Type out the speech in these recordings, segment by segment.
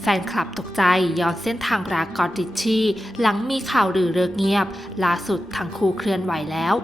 แฟนคลับตกใจย้อนเส้นทางรักกอดริชชี่ หลังมีข่าวลือเลิกเงียบ ล่าสุดทั้งคู่เคลื่อนไหวแล้ว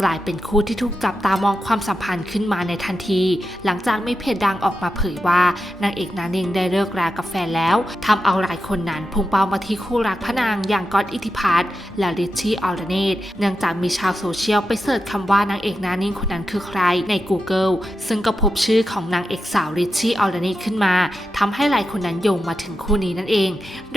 กลายเป็นคู่ที่ถูกจับตามองความสัมพันธ์ขึ้นมาในทันที หลังจากมีเพจดังออกมาเผยว่านางเอกนาเองได้เลิกรากับแฟนแล้วทำเอาหลายคนนั้นพุ่งเป้ามาที่คู่รักพระนางอย่างก๊อตอิทธิพัฒน์และริชชี่ออร์เนตเนื่องจากมีชาวโซเชียลไปเสิร์ชคำว่านางเอกนานิงคนนั้นคือใครใน Google ซึ่งก็พบชื่อของนางเอกสาวริชชี่ออร์เนตขึ้นมาทำให้หลายคนนั้นโยงมาถึงคู่นี้นั่นเองโด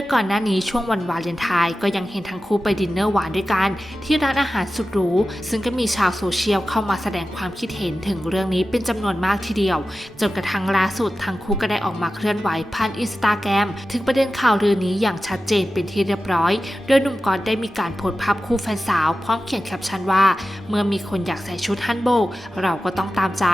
ยก่อนหน้านี้ช่วงวันวาเลนไทน์ก็ยังเห็นทั้งคู่ไปดินเนอร์หวานด้วยกัน ที่ร้านอาหารสุดหรูซึ่งก็มีีชาวโซเชียลเข้ามาแสดงความคิดเห็นถึงเรื่องนี้เป็นจำนวนมากทีเดียว จนกระทั่งล่าสุดทั้งคู่ก็ได้ออกมาเคลื่อนไหวผ่านอินสตาแกรมถึงประเด็นข่าวลือนี้อย่างชัดเจนเป็นที่เรียบร้อย โดยหนุ่มก๊อตได้มีการโพสต์ภาพคู่แฟนสาว พร้อมเขียนแคปชั่นว่า เมื่อมีคนอยากใส่ชุดฮันโบก เราก็ต้องตามใจ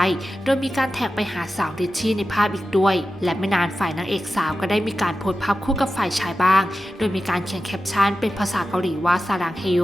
โดยมีการแท็กไปหาสาวริชชี่ในภาพอีกด้วย และไม่นานฝ่ายนางเอกสาวก็ได้มีการโพสต์ภาพคู่กับฝ่ายชายบ้าง โดยมีการเขียนแคปชั่นเป็นภาษาเกาหลีว่าซารังเฮโย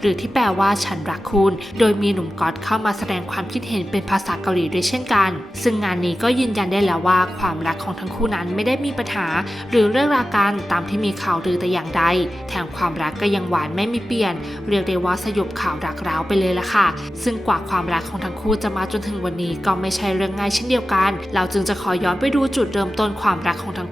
หรือที่แปลว่าฉันรักคุณโดยยมีหนุ่มก๊อตเข้ามาแสดงความคิดเห็นเป็นภาษาเกาหลีด้วยเช่นกัน ซึ่งงานนี้ก็ยืนยันได้แล้วว่าความรักของทั้งคู่นั้นไม่ได้มีปัญหา หรือเรื่องรากันตามที่มีข่าวลือแต่อย่างใด แถมความรักก็ยังหวานไม่มีเปลี่ยน เรียกได้ว่าสยบข่าวรักร้าวไปเลยละค่ะ ซึ่งกว่าความรักของทั้งคู่จะมาจนถึงวันนี้ก็ไม่ใช่เรื่องง่ายเช่นเดียวกัน เราจึงจะขอย้อนไปดูจุดเริ่มต้นความรักของทั้ง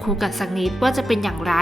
คู่กันสักนิดว่าจะเป็นอย่างไร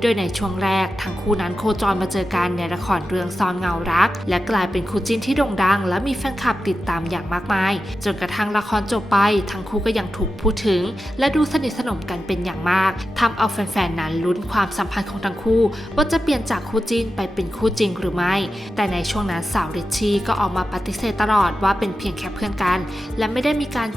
โดยในช่วงแรกทั้งคู่นั้นโคจรมาเจอกันในละครเรื่องซอนเงารัก และกลายเป็นคู่จิ้นที่โด่งดังและมีแฟนคลับติดตามอย่างมากมาย จนกระทั่งละครจบไป ทั้งคู่ก็ยังถูกพูดถึง และดูสนิทสนมกันเป็นอย่างมากทำเอาแฟนๆนั้นลุ้นความสัมพันธ์ของทั้งคู่ ว่าจะเปลี่ยนจากคู่จิ้นไปเป็นคู่จริงหรือไม่ แต่ในช่วงนั้นสาวริชชี่ก็ออกมาปฏิเสธตลอดว่าเป็นเพียงแค่เพื่อนกัน และไม่ได้มีการ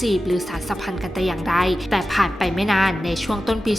จีบหรือสารสัมพันธ์กันแต่อย่างใด แต่ผ่านไปไม่นานในช่วงต้นปี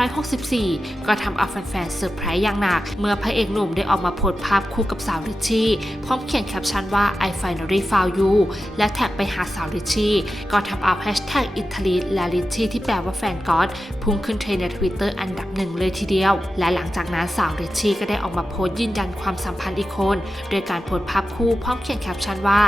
2564 ก็ทำเอาแฟนๆเซอร์ไพรส์อย่างหนัก เมื่อพระเอกหนุ่มได้ออกมาโพสต์ภาพคู่กับสาวริชชี่พร้อมเขียนแคปชั่นว่า I finally found you และแท็กไปหาสาวริชชี่ ก็ทำเอาแฮชแท็กอิตาลีและริชชี่ที่แปลว่าแฟนก๊อตพุ่งขึ้นเทรนด์ในทวิตเตอร์อันดับหนึ่งเลยทีเดียว และหลังจากนั้นสาวริชชี่ก็ได้ออกมาโพสต์ยืนยันความสัมพันธ์อีกคนโดยการโพสต์ภาพคู่พร้อมเขียนแคปชั่นว่า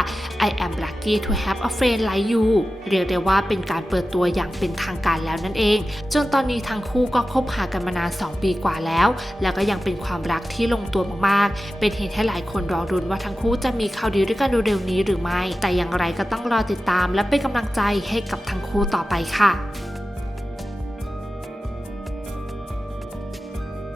I am lucky to have a friend like you เรียกได้ว่าเป็นการเปิดตัวอย่างเป็นทางการแล้วนั่นเอง จนตอนนี้ทั้งคู่ก็คบหากันมานาน 2 ปีกว่าแล้ว แล้วก็ยังเป็นความรักที่ลงตัวมากๆ เป็นเหตุให้หลายคนรอรุนว่าทั้งคู่จะมีข่าวดีด้วยกันเร็วๆนี้หรือไม่ แต่อย่างไรก็ต้องรอติดตามและเป็นกำลังใจให้กับทั้งคู่ต่อไปค่ะ